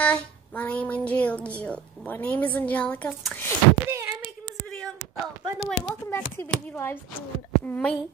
Hi, my name is Angel. My name is Angelica. And today I'm making this video. Oh, by the way, welcome back to Baby Alives and me.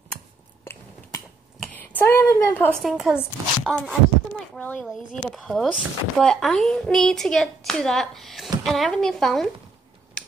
Sorry I haven't been posting because um, I've just been like really lazy to post, but I need to get to that, and I have a new phone.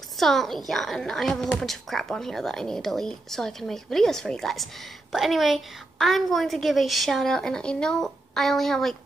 So yeah, and I have a whole bunch of crap on here that I need to delete so I can make videos for you guys. But anyway, I'm going to give a shout out, and I know I only have like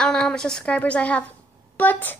I don't know how much subscribers I have, but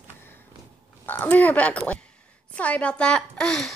I'll be right back. Sorry about that.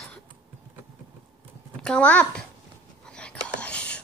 Come up. Oh my gosh.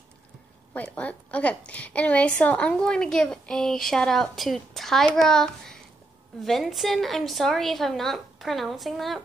Wait, what? Okay. Anyway, so I'm going to give a shout out to Tyra Vincent. I'm sorry if I'm not pronouncing that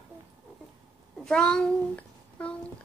wrong. Wrong.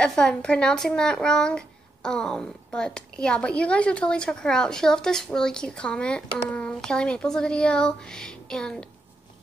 If I'm pronouncing that wrong. Um, but yeah, but you guys should totally check her out. She left this really cute comment on Kelly Maples' video, and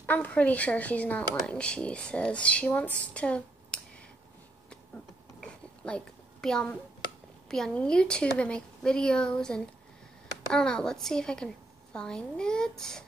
I'm pretty sure she's not lying. She says she wants to like be on be on YouTube and make videos, and I don't know. Let's see if I can find it.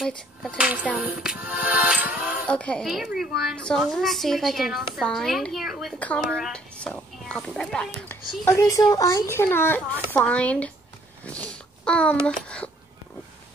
Wait, gotta turn this down. Okay. Hey everyone. So I'm gonna see if I can channel. find so the comment. So I'll be right back. Okay, so I cannot find um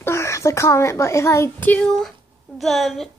the comment, but if I do, then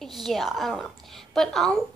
yeah, I don't know. But I'll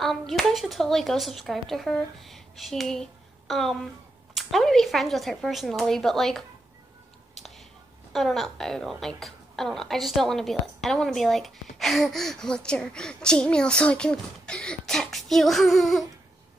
um you guys should totally go subscribe to her. She um I want to be friends with her personally, but like I don't know. I don't like I don't know. I just don't want to be like, I don't want to be like, what's your Gmail so I can text you?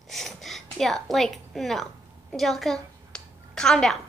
yeah, like, no. Angelica, calm down.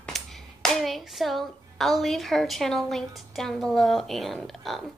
Anyway, so I'll leave her channel linked down below and, um,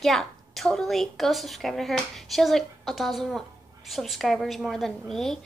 yeah, totally go subscribe to her. She has like a thousand subscribers more than me,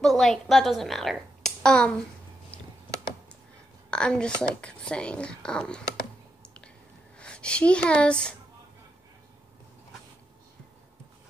but like, that doesn't matter. Um, I'm just like saying, um, she has.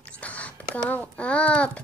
Stop, go up.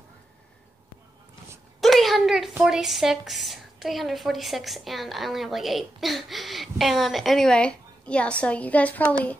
346. 346, and I only have like 8. and anyway, yeah, so you guys probably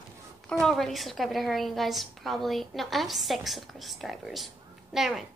are already subscribed to her, you guys probably. No, I have 6 subscribers. Never mind.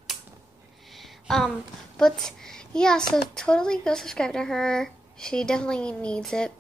Um, but yeah, so totally go subscribe to her. She definitely needs it.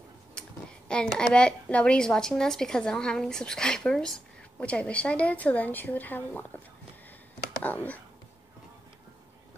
And I bet nobody's watching this because I don't have any subscribers, which I wish I did, so then she would have a lot of, um,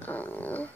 uh,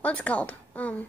what's it called? Um,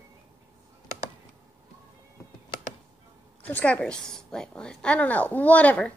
subscribers. Wait, what? I don't know. Whatever.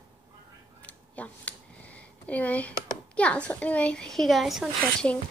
Yeah. Anyway, yeah, so anyway, thank you guys so much for watching.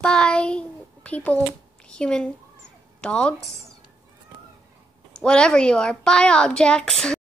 Bye, people, human, dogs whatever you are. Bye, objects.